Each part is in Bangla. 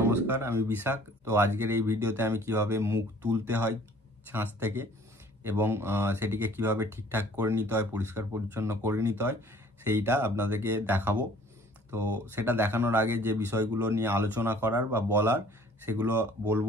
নমস্কার, আমি বিশাখ তো আজকের এই ভিডিওতে আমি কীভাবে মুখ তুলতে হয় ছাঁচ থেকে এবং সেটিকে কীভাবে ঠিকঠাক করে নিতে হয়, পরিষ্কার পরিচ্ছন্ন করে নিতে হয়, সেইটা আপনাদেরকে দেখাবো। তো সেটা দেখানোর আগে যে বিষয়গুলো নিয়ে আলোচনা করার বা বলার, সেগুলো বলব।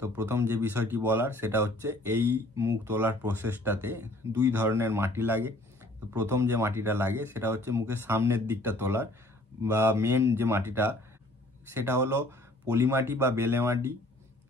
তো প্রথম যে বিষয়টি বলার, সেটা হচ্ছে এই মুখ তোলার প্রসেসটাতে দুই ধরনের মাটি লাগে। তো প্রথম যে মাটিটা লাগে, সেটা হচ্ছে মুখের সামনের দিকটা তোলার। বা মেন যে মাটিটা, সেটা হলো পলিমাটি বা বেলে মাটি,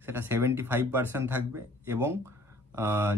সেটা সেভেন্টি ফাইভ পার্সেন্ট থাকবে এবং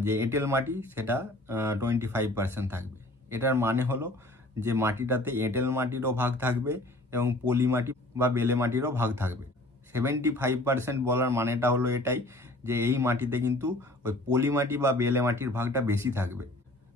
যে এঁটেল মাটি, সেটা টোয়েন্টি ফাইভ পার্সেন্ট থাকবে। এটার মানে হলো যে মাটিটাতে এঁটেল মাটিরও ভাগ থাকবে এবং পলি মাটি বা বেলে মাটিরও ভাগ থাকবে। সেভেন্টি ফাইভ পার্সেন্ট বলার মানেটা হলো এটাই যে এই মাটিতে কিন্তু ওই পলি মাটি বা বেলে মাটির ভাগটা বেশি থাকবে।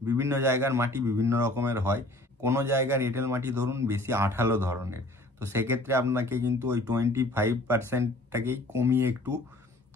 বিভিন্ন জায়গার মাটি বিভিন্ন রকমের হয় কোনো জায়গার এঁটেল মাটি ধরুন বেশি আঠালো ধরনের। তো সেক্ষেত্রে আপনাকে কিন্তু ওই টোয়েন্টি ফাইভ পার্সেন্টটাকেই কমিয়ে একটু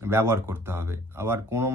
ব্যবহার করতে হবে। আবার কোনো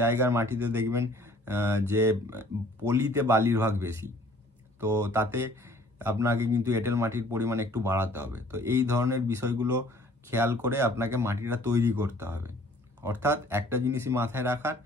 জায়গার মাটিতে দেখবেন যে পলিতে বালির ভাগ বেশি। তো তাতে আপনাকে কিন্তু এঁটেল মাটির পরিমাণ একটু বাড়াতে হবে। তো এই ধরনের বিষয়গুলো খেয়াল করে আপনাকে মাটিটা তৈরি করতে হবে। অর্থাৎ একটা জিনিসই মাথায় রাখার,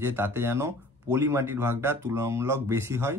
যে তাতে যেন পলি মাটির ভাগটা তুলনামূলক বেশি হয়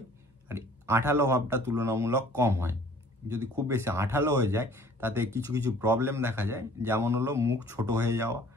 আঠালো ভাবটা তুলনামূলক কম হয়। যদি খুব বেশি আঠালো হয়ে যায়, তাতে কিছু কিছু প্রবলেম দেখা যায়। যেমন হলো মুখ ছোট হয়ে যাওয়া।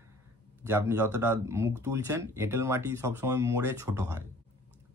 যে আপনি যতটা মুখ তুলছেন, এঁটেল মাটি সবসময় মোড়ে ছোট হয়।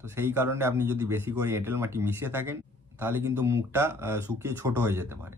তো সেই কারণে আপনি যদি বেশি করে এঁটেল মাটি মিশিয়ে থাকেন, তাহলে কিন্তু মুখটা শুকিয়ে ছোট হয়ে যেতে পারে।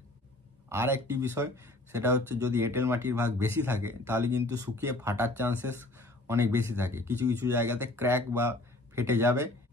আর একটি বিষয়, সেটা হচ্ছে যদি এঁটেল মাটির ভাগ বেশি থাকে, তাহলে কিন্তু শুকিয়ে ফাটার চান্সেস অনেক বেশি থাকে। কিছু কিছু জায়গাতে ক্র্যাক বা ফেটে যাবে।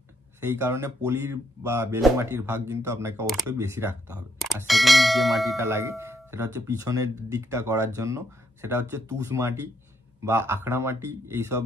সেই কারণে পলির বা বেলে মাটির ভাগ কিন্তু আপনাকে অবশ্যই বেশি রাখতে হবে। আর সেকেন্ড যে মাটিটা লাগে, সেটা হচ্ছে পিছনের দিকটা করার জন্য, সেটা হচ্ছে তুষ মাটি বা আখড়া মাটি, এইসব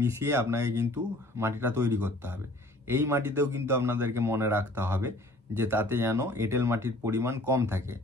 মিশিয়ে আপনাকে কিন্তু মাটিটা তৈরি করতে হবে। এই মাটিতেও কিন্তু আপনাদেরকে মনে রাখতে হবে যে তাতে যেন এঁটেল মাটির পরিমাণ কম থাকে।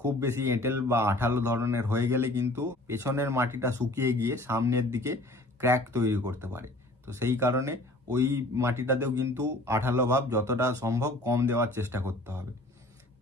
খুব বেশি এঁটেল বা আঠালো ধরনের হয়ে গেলে কিন্তু পেছনের মাটিটা শুকিয়ে গিয়ে সামনের দিকে ক্র্যাক তৈরি করতে পারে। তো সেই কারণে ওই মাটিটাতেও কিন্তু আঠালো ভাব যতটা সম্ভব কম দেওয়ার চেষ্টা করতে হবে।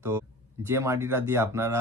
তো যে মাটিটা দিয়ে আপনারা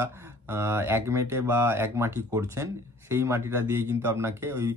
এক মেটে বা এক মাটি করছেন, সেই মাটিটা দিয়ে কিন্তু আপনাকে ওই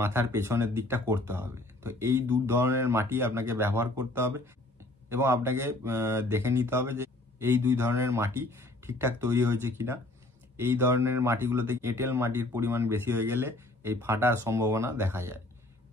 মাথার পেছনের দিকটা করতে হবে। তো এই দু ধরনের মাটি আপনাকে ব্যবহার করতে হবে এবং আপনাকে দেখে নিতে হবে যে এই দুই ধরনের মাটি ঠিকঠাক তৈরি হয়েছে কিনা। এই ধরনের মাটিগুলোতে এঁটেল মাটির পরিমাণ বেশি হয়ে গেলে এই ফাটার সম্ভাবনা দেখা যায়।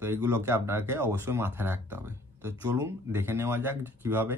তো এগুলোকে আপনাকে অবশ্যই মাথায় রাখতে হবে। তো চলুন দেখে নেওয়া যাক যে কীভাবে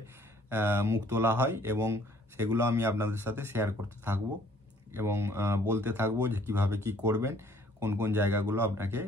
মুখ তোলা হয় এবং সেগুলো আমি আপনাদের সাথে শেয়ার করতে থাকব এবং বলতে থাকব যে কীভাবে কি করবেন, কোন কোন জায়গাগুলো আপনাকে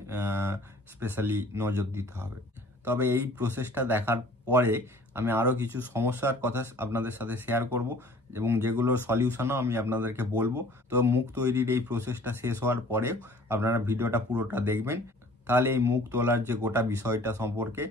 স্পেশালি নজর দিতে হবে। তবে এই প্রসেসটা দেখার পরে আমি আরও কিছু সমস্যার কথা আপনাদের সাথে শেয়ার করব এবং যেগুলোর সলিউশনও আমি আপনাদেরকে বলব। তো মুখ তৈরির এই প্রসেসটা শেষ হওয়ার পরে আপনারা ভিডিওটা পুরোটা দেখবেন। তাহলে এই মুখ তোলার যে গোটা বিষয়টা সম্পর্কে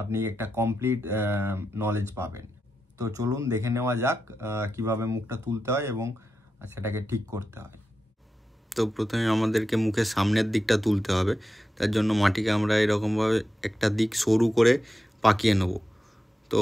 আপনি একটা কমপ্লিট নলেজ পাবেন। তো চলুন দেখে নেওয়া যাক কীভাবে মুখটা তুলতে হয় এবং সেটাকে ঠিক করতে হয়। তো প্রথমে আমাদেরকে মুখের সামনের দিকটা তুলতে হবে। তার জন্য মাটিকে আমরা এরকমভাবে একটা দিক সরু করে পাকিয়ে নেব। তো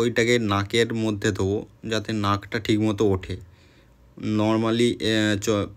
ওইটাকে নাকের মধ্যে দেবো, যাতে নাকটা ঠিকমতো ওঠে। নর্মালি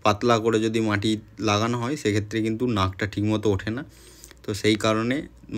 পাতলা করে যদি মাটি লাগানো হয়, সেক্ষেত্রে কিন্তু নাকটা ঠিকমতো ওঠে না। তো সেই কারণে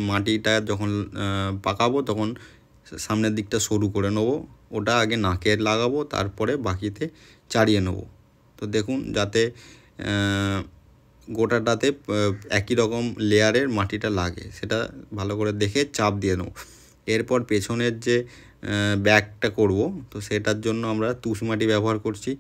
মাটিটা যখন পাকাবো, তখন সামনের দিকটা সরু করে নেব। ওটা আগে নাকে লাগাবো, তারপরে বাকিতে চাড়িয়ে নেব। তো দেখুন, যাতে গোটাটাতে একই রকম লেয়ারের মাটিটা লাগে। সেটা ভালো করে দেখে চাপ দিয়ে নেব। এরপর পেছনের যে ব্যাগটা করব, তো সেটার জন্য আমরা তুষ মাটি ব্যবহার করছি।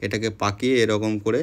এটাকে পাকিয়ে এরকম করে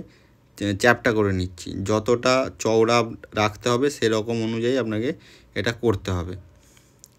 চ্যাপটা করে নিচ্ছি। যতটা চওড়া রাখতে হবে সেরকম অনুযায়ী আপনাকে এটা করতে হবে।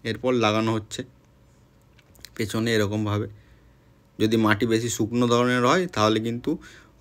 এরপর লাগানো হচ্ছে পেছনে এরকমভাবে। যদি মাটি বেশি শুকনো ধরনের হয়, তাহলে কিন্তু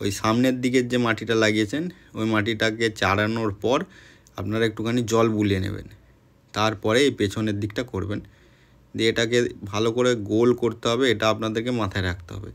ওই সামনের দিকের যে মাটিটা লাগিয়েছেন, ওই মাটিটাকে চাড়ানোর পর আপনারা একটুখানি জল বুলিয়ে নেবেন। তারপরে এই পেছনের দিকটা করবেন। দিয়ে এটাকে ভালো করে গোল করতে হবে, এটা আপনাদেরকে মাথায় রাখতে হবে।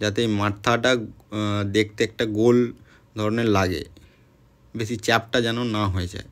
যাতে মাথাটা দেখতে একটা গোল ধরনের লাগে। বেশি চ্যাপটা যেন না হয়ে যায়।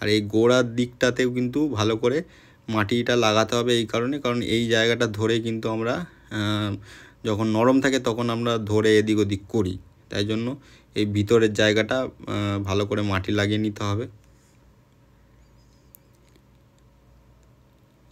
আর এই গোড়ার দিকটাতেও কিন্তু ভালো করে মাটিটা লাগাতে হবে এই কারণে, কারণ এই জায়গাটা ধরে কিন্তু আমরা যখন নরম থাকে তখন আমরা ধরে এদিক ওদিক করি। তাই জন্য এই ভিতরের জায়গাটা ভালো করে মাটি লাগিয়ে নিতে হবে।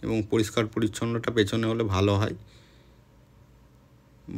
এবং পরিষ্কার পরিচ্ছন্নটা পেছনে হলে ভালো হয়।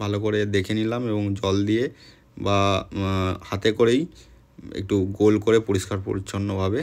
ভালো করে দেখে নিলাম এবং জল দিয়ে বা হাতে করেই একটু গোল করে পরিষ্কার পরিচ্ছন্নভাবে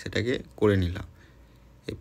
সেটাকে করে নিলাম।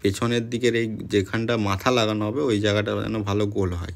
পেছনের দিকের এই যেখানটা মাথা লাগানো হবে, ওই জায়গাটা যেন ভালো গোল হয়।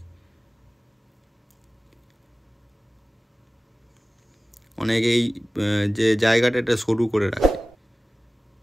অনেকে এই যে জায়গাটা এটা সরু করে রাখে,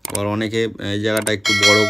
আবার অনেকে এই জায়গাটা একটু বড়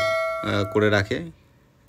করে রাখে।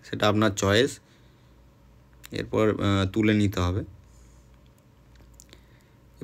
সেটা আপনার চয়েস এরপর তুলে নিতে হবে।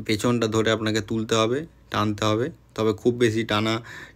পেছনটা ধরে আপনাকে তুলতে হবে, টানতে হবে। তবে খুব বেশি টানা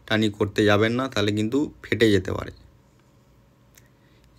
টানি করতে যাবেন না, তাহলে কিন্তু ফেটে যেতে পারে।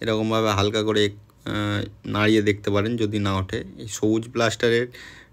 এরকমভাবে হালকা করে নাড়িয়ে দেখতে পারেন যদি না ওঠে। এই সবুজ প্লাস্টারের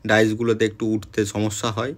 ডাইসগুলোতে একটু উঠতে সমস্যা হয়।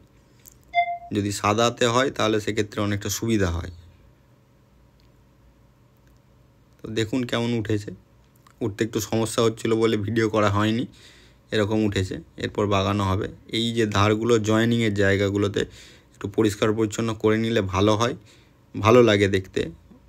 যদি সাদাতে হয়, তাহলে সেক্ষেত্রে অনেকটা সুবিধা হয়। তো দেখুন কেমন উঠেছে। উঠতে একটু সমস্যা হচ্ছিল বলে ভিডিও করা হয়নি। এরকম উঠেছে। এরপর বাগানো হবে। এই যে ধারগুলো জয়েনিংয়ের জায়গাগুলোতে একটু পরিষ্কার পরিচ্ছন্ন করে নিলে ভালো হয়। ভালো লাগে দেখতে।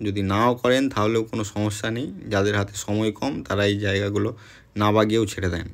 যদি নাও করেন তাহলেও কোনো সমস্যা নেই। যাদের হাতে সময় কম, তারা এই জায়গাগুলো না বাগিয়েও ছেড়ে দেন।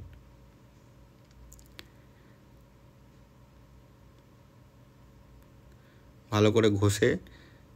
ভালো করে ঘষে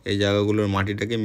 এই জায়গাগুলোর মাটিটাকে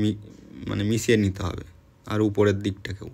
মানে মিশিয়ে নিতে হবে। আর উপরের দিকটাকেও।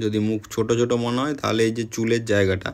যদি মুখ ছোট ছোট মনে হয়, তাহলে এই যে চুলের জায়গাটা,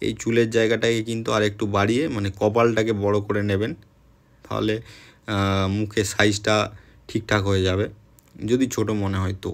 এই চুলের জায়গাটাকে কিন্তু আর একটু বাড়িয়ে মানে কপালটাকে বড় করে নেবেন। তাহলে মুখের সাইজটা ঠিকঠাক হয়ে যাবে। যদি ছোট মনে হয় তো।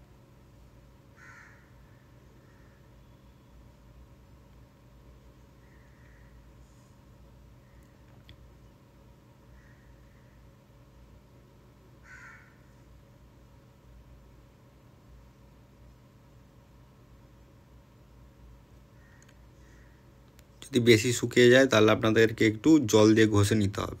যদি বেশি শুকিয়ে যায়, তাহলে আপনাদেরকে একটু জল দিয়ে ঘষে নিতে হবে।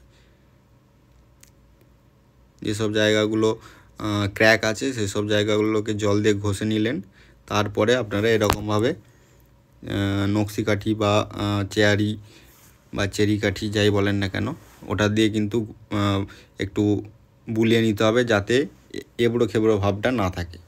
যেসব জায়গাগুলো ক্র্যাক আছে, সেসব জায়গাগুলোকে জল দিয়ে ঘষে নিলেন। তারপরে আপনারা এরকমভাবে নকশি কাঠি বা চেয়ারি বা চেরি কাঠি যাই বলেন না কেন, ওটা দিয়ে কিন্তু একটু বুলিয়ে নিতে হবে যাতে এবড়ো খেবড়ো ভাবটা না থাকে।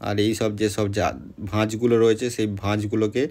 আর এই সব যেসব যা, ভাঁজগুলো রয়েছে, সেই ভাঁজগুলোকে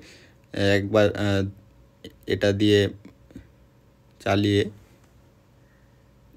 একবার এটা দিয়ে চালিয়ে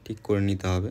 ঠিক করে নিতে হবে।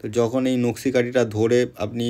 তো যখন এই নকশি কাঠিটা ধরে আপনি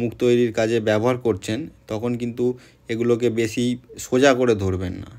মুখ তৈরির কাজে ব্যবহার করছেন, তখন কিন্তু এগুলোকে বেশি সোজা করে ধরবেন না।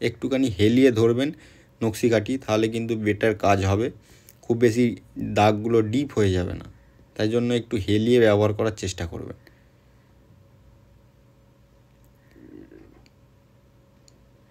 একটুখানি হেলিয়ে ধরবেন নকশি কাঠি তাহলে কিন্তু বেটার কাজ হবে। খুব বেশি দাগগুলো ডিপ হয়ে যাবে না। তাই জন্য একটু হেলিয়ে ব্যবহার করার চেষ্টা করবেন।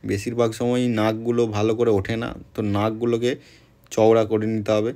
বেশিরভাগ সময়ই নাকগুলো ভালো করে ওঠে না, তো নাকগুলোকে চওড়া করে নিতে হবে।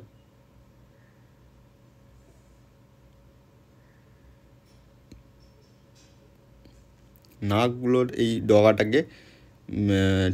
নাকগুলোর এই ডগাটাকে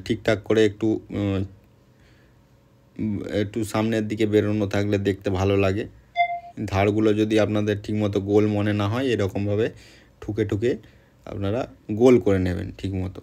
ঠিকঠাক করে একটু একটু সামনের দিকে বেরোনো থাকলে দেখতে ভালো লাগে। ধারগুলো যদি আপনাদের ঠিকমতো গোল মনে না হয়, এরকমভাবে ঠুকে ঠুকে আপনারা গোল করে নেবেন ঠিকমতো।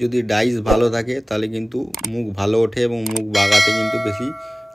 যদি ডাইস ভালো থাকে, তাহলে কিন্তু মুখ ভালো ওঠে এবং মুখ বাগাতে কিন্তু বেশি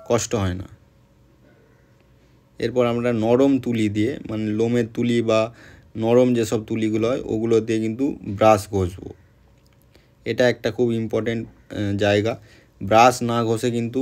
কষ্ট হয় না। এরপর আমরা নরম তুলি দিয়ে মানে লোমের তুলি বা নরম যেসব তুলিগুলো হয়, ওগুলো দিয়ে কিন্তু ব্রাশ ঘষবো। এটা একটা খুব ইম্পর্টেন্ট জায়গা। ব্রাশ না ঘষে কিন্তু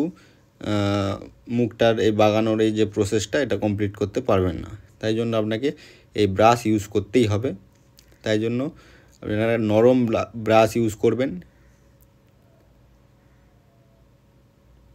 মুখটার এই বাগানোর এই যে প্রসেসটা এটা কমপ্লিট করতে পারবেন না। তাই জন্য আপনাকে এই ব্রাশ ইউজ করতেই হবে। তাই জন্য আপনারা নরম ব্রাশ ইউজ করবেন।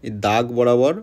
এই দাগ বরাবর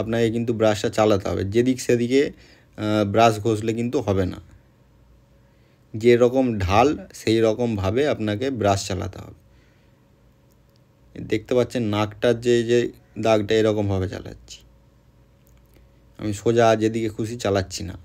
আপনাকে কিন্তু ব্রাশটা চালাতে হবে। যেদিক সেদিকে ব্রাশ ঘষলে কিন্তু হবে না। যেরকম ঢাল সেই রকমভাবে আপনাকে ব্রাশ চালাতে হবে। দেখতে পাচ্ছেন নাকটার যে যে দাগটা এরকমভাবে চালাচ্ছি। আমি সোজা যেদিকে খুশি চালাচ্ছি না।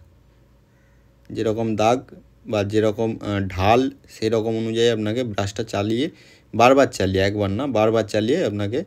যেরকম দাগ বা যেরকম ঢাল সেই রকম অনুযায়ী আপনাকে ব্রাশটা চালিয়ে, বারবার চালিয়ে, একবার না, বারবার চালিয়ে আপনাকে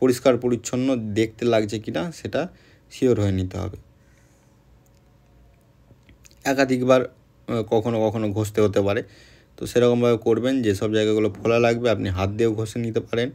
পরিষ্কার পরিচ্ছন্ন দেখতে লাগছে কি না সেটা শিওর হয়ে নিতে হবে। একাধিকবার কখনো কখনো ঘষতে হতে পারে। তো সেরকমভাবে করবেন যেসব জায়গাগুলো ফোলা লাগবে, আপনি হাত দিয়েও ঘষে নিতে পারেন।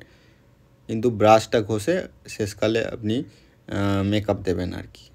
কিন্তু ব্রাশটা ঘষে শেষকালে আপনি মেকআপ দেবেন আর কি।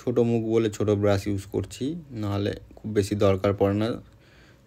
ছোট মুখ বলে ছোট ব্রাশ ইউজ করছি, নাহলে খুব বেশি দরকার পড়ে না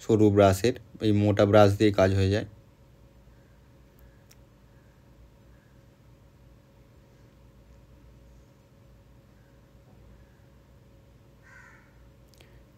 সরু ব্রাশের এই মোটা ব্রাশ দিয়ে কাজ হয়ে যায়।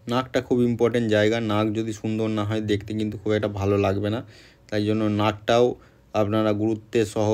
নাকটা খুব ইম্পর্টেন্ট জায়গা, নাক যদি সুন্দর না হয় দেখতে কিন্তু খুব একটা ভালো লাগবে না, তাই জন্য নাকটাও আপনারা গুরুত্বের সহ,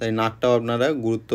তাই নাকটাও আপনারা গুরুত্ব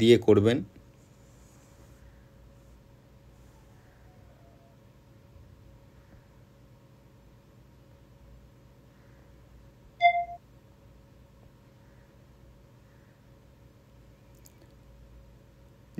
দিয়ে করবেন।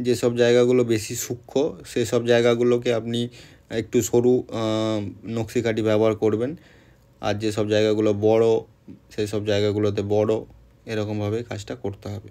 যেসব জায়গাগুলো বেশি সূক্ষ্ম, সেসব জায়গাগুলোকে আপনি একটু সরু নকশিকাঠি ব্যবহার করবেন। আর যেসব জায়গাগুলো বড় সেই সব জায়গাগুলোতে বড় এরকমভাবে কাজটা করতে হবে।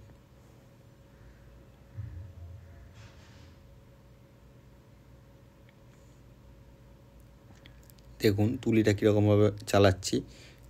দেখুন, তুলিটা কীরকমভাবে চালাচ্ছি।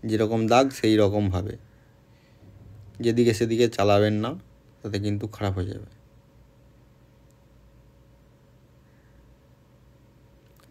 যেরকম দাগ সেই রকমভাবে যেদিকে সেদিকে চালাবেন না, তাতে কিন্তু খারাপ হয়ে যাবে।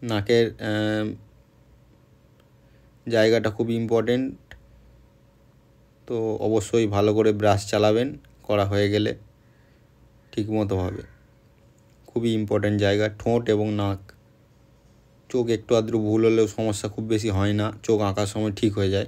নাকের জায়গাটা খুব ইম্পর্টেন্ট তো অবশ্যই ভালো করে ব্রাশ চালাবেন, করা হয়ে গেলে ঠিকমতোভাবে। খুবই ইম্পর্টেন্ট জায়গা, ঠোঁট এবং নাক। চোখ একটু আদ্রু ভুল হলেও সমস্যা খুব বেশি হয় না। চোখ আঁকার সময় ঠিক হয়ে যায়।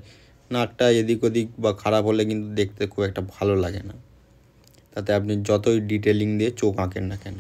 নাকটা এদিক ওদিক বা খারাপ হলে কিন্তু দেখতে খুব একটা ভালো লাগে না। তাতে আপনি যতই ডিটেলিং দিয়ে চোখ আঁকেন না কেন।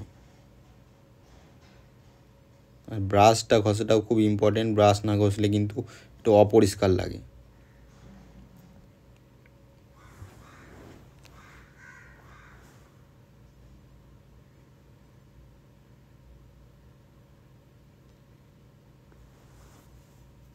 ব্রাশটা ঘষাটাও খুব ইম্পর্টেন্ট ব্রাশ না ঘষলে কিন্তু একটু অপরিষ্কার লাগে।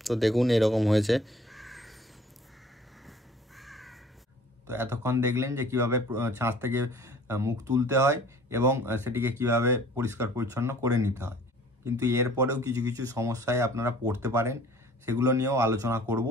তো দেখুন এরকম হয়েছে। তো এতক্ষণ দেখলেন যে কীভাবে ছাঁচ থেকে মুখ তুলতে হয় এবং সেটিকে কীভাবে পরিষ্কার পরিচ্ছন্ন করে নিতে হয়। কিন্তু এরপরেও কিছু কিছু সমস্যায় আপনারা পড়তে পারেন, সেগুলো নিয়েও আলোচনা করব।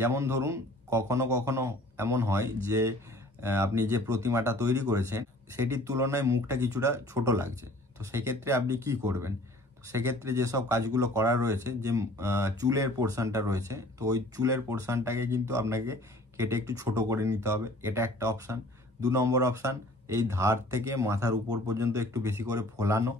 যেমন ধরুন, কখনো কখনো এমন হয় যে আপনি যে প্রতিমাটা তৈরি করেছেন, সেটির তুলনায় মুখটা কিছুটা ছোট লাগছে। তো সেক্ষেত্রে আপনি কি করবেন? তো সেক্ষেত্রে যেসব কাজগুলো করা রয়েছে, যে চুলের পোর্শনটা রয়েছে, তো ওই চুলের পোর্শনটাকে কিন্তু আপনাকে কেটে একটু ছোট করে নিতে হবে। এটা একটা অপশান দু নম্বর অপশান এই ধার থেকে মাথার উপর পর্যন্ত একটু বেশি করে ফোলানো।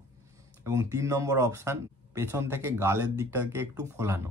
এবং তিন নম্বর অপশান পেছন থেকে গালের দিকটাকে একটু ফোলানো।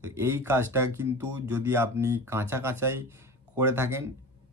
তো এই কাজটা কিন্তু যদি আপনি কাঁচা কাঁচাই করে থাকেন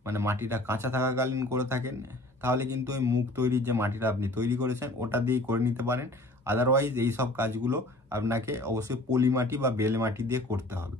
মানে মাটিটা কাঁচা থাকাকালীন করে থাকেন, তাহলে কিন্তু ওই মুখ তৈরির যে মাটিটা আপনি তৈরি করেছেন, ওটা দিয়েই করে নিতে পারেন। আদারওয়াইজ এই সব কাজগুলো আপনাকে অবশ্যই পলি মাটি বা বেলে মাটি দিয়ে করতে হবে।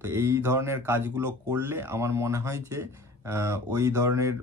তো এই ধরনের কাজগুলো করলে আমার মনে হয় যে ওই ধরনের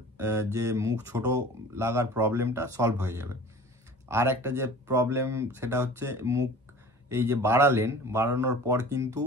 যে মুখ ছোট লাগার প্রবলেমটা সলভ হয়ে যাবে। আর একটা যে প্রবলেম সেটা হচ্ছে মুখ, এই যে বাড়ালেন, বাড়ানোর পর কিন্তু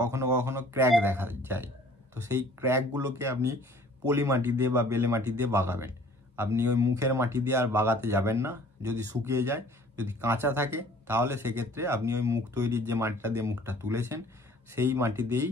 কখনো কখনো ক্র্যাক দেখা যায়। তো সেই ক্র্যাকগুলোকে আপনি পলি মাটি দিয়ে বা বেলে মাটি দিয়ে বাগাবেন। আপনি ওই মুখের মাটি দিয়ে আর বাগাতে যাবেন না। যদি শুকিয়ে যায়, যদি কাঁচা থাকে, তাহলে সেক্ষেত্রে আপনি ওই মুখ তৈরির যে মাটিটা দিয়ে মুখটা তুলেছেন, সেই মাটি দিয়েই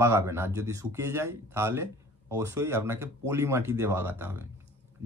বাগাবেন। আর যদি শুকিয়ে যায়, তাহলে অবশ্যই আপনাকে পলি মাটি দিয়ে বাগাতে হবে।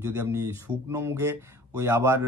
যদি আপনি শুকনো মুখে ওই আবার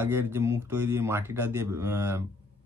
আগের যে মুখ তৈরির মাটিটা দিয়ে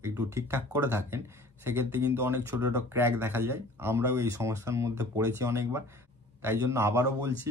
একটু ঠিকঠাক করে থাকেন, সেক্ষেত্রে কিন্তু অনেক ছোটো ছোটো ক্র্যাক দেখা যায়। আমরাও এই সমস্যার মধ্যে পড়েছি অনেকবার। তাই জন্য আবারও বলছি,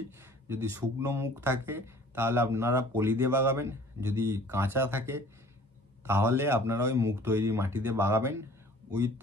যদি শুকনো মুখ থাকে, তাহলে আপনারা পলি দিয়ে বাগাবেন। যদি কাঁচা থাকে, তাহলে আপনারা ওই মুখ তৈরি মাটিতে বাগাবেন। উইথ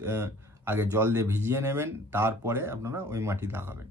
আগে জল দিয়ে ভিজিয়ে নেবেন, তারপরে আপনারা ওই মাটি লাগাবেন।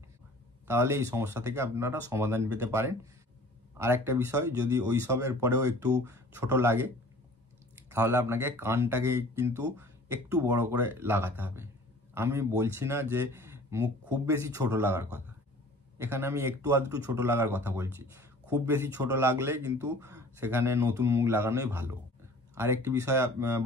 তাহলে এই সমস্যা থেকে আপনারা সমাধান পেতে পারেন। আর একটা বিষয়, যদি ওই সবের পরেও একটু ছোট লাগে, তাহলে আপনাকে কানটাকে কিন্তু একটু বড় করে লাগাতে হবে। আমি বলছি না যে মুখ খুব বেশি ছোট লাগার কথা। এখানে আমি একটু আধটু ছোট লাগার কথা বলছি। খুব বেশি ছোট লাগলে কিন্তু সেখানে নতুন মুখ লাগানোই ভালো। আর একটি বিষয়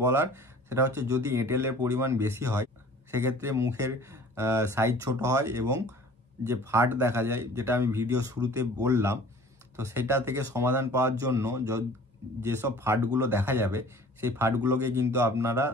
বলার, সেটা হচ্ছে যদি এঁটেলের পরিমাণ বেশি হয়, সেক্ষেত্রে মুখের সাইজ ছোট হয় এবং যে ফাট দেখা যায়, যেটা আমি ভিডিও শুরুতে বললাম তো সেটা থেকে সমাধান পাওয়ার জন্য যেসব ফাটগুলো দেখা যাবে, সেই ফাটগুলোকে কিন্তু আপনারা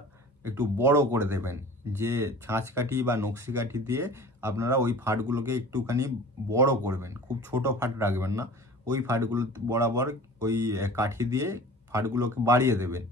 একটু বড় করে দেবেন। যে ছাঁচ কাঠি বা নকশি কাঠি দিয়ে আপনারা ওই ফাটগুলোকে একটুখানি বড় করবেন। খুব ছোট ফাট রাখবেন না। ওই ফাটগুলো বরাবর ওই কাঠি দিয়ে ফাটগুলোকে বাড়িয়ে দেবেন।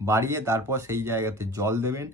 বাড়িয়ে তারপর সেই জায়গাতে জল দেবেন।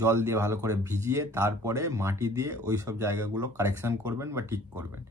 জল দিয়ে ভালো করে ভিজিয়ে তারপরে মাটি দিয়ে ওই সব জায়গাগুলো কারেকশান করবেন বা ঠিক করবেন।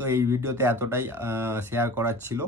তো এই ভিডিওতে এতটাই শেয়ার করার ছিল।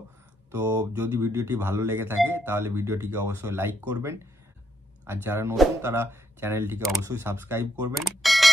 তো যদি ভিডিওটি ভালো লেগে থাকে, তাহলে ভিডিওটিকে অবশ্যই লাইক করবেন। আর যারা নতুন, তারা চ্যানেলটিকে অবশ্যই সাবস্ক্রাইব করবেন।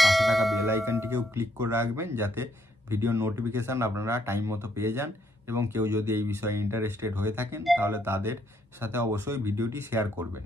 পাশে থাকা বেল আইকনটিকেও ক্লিক করে রাখবেন, যাতে ভিডিও নোটিফিকেশান আপনারা টাইম মতো পেয়ে যান। এবং কেউ যদি এই বিষয়ে ইন্টারেস্টেড হয়ে থাকেন, তাহলে তাদের সাথে অবশ্যই ভিডিওটি শেয়ার করবেন।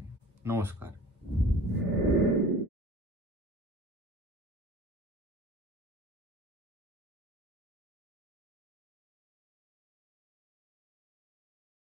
নমস্কার।